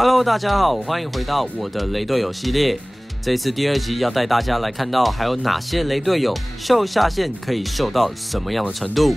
Hello，大家好，欢迎回到我的雷队友系列。这次第二集要带大家来看到还有哪些雷队友秀下限可以秀到什么样的程度。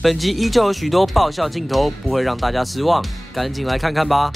本集依旧有许多爆笑镜头，不会让大家失望，赶紧来看看吧。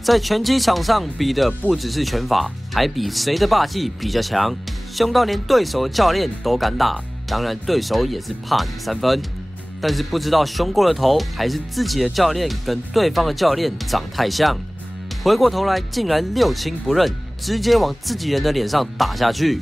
在拳击场上比的不只是拳法，还比谁的霸气比较强，凶到连对手的教练都敢打，当然对手也是怕你三分。但是不知道凶过了头，还是自己的教练跟对方的教练长太像，回过头来竟然六亲不认，直接往自己人的脸上打下去。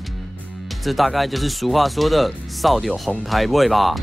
这大概就是俗话说的“扫掉红台位”吧。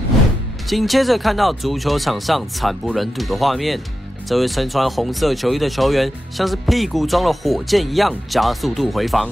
紧接着看到足球场上惨不忍睹的画面，这位身穿红色球衣的球员像是屁股装了火箭一样加速度回防，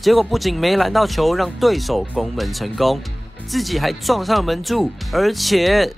结果不仅没拦到球，让对手攻门成功，自己还撞上了门柱，而且。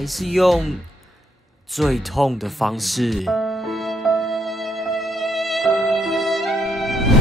还是用最痛的方式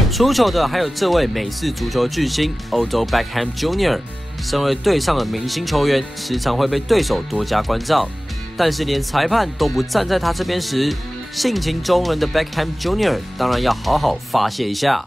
出糗的，还有这位美式足球巨星 Odell Beckham Jr.，身为队上的明星球员，时常会被对手多加关照。但是连裁判都不站在他这边时，性情中人的 Beckham Jr. 当然要好好发泄一下。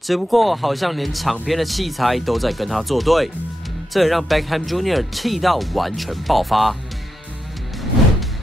只不过好像连场边的器材都在跟他作对，这也让 Beckham Jr. 气到完全爆发。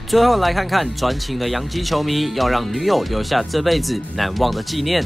最后来看看专情的洋基球迷要让女友留下这辈子难忘的纪念，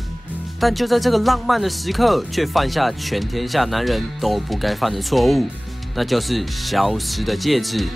但就在这个浪漫的时刻，却犯下全天下男人都不该犯的错误，那就是消失的戒指。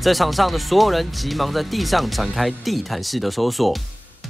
在场上的所有人急忙在地上展开地毯式的搜索，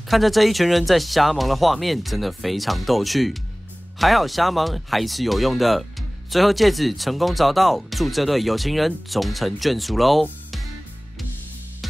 看着这一群人在瞎忙的画面，真的非常逗趣。还好瞎忙还是有用的，最后戒指成功找到，祝这对有情人终成眷属喽！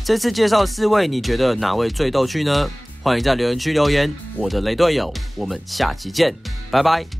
这次介绍四位，你觉得哪位最逗趣呢？欢迎在留言区留言。我的雷队友，我们下期见，拜拜。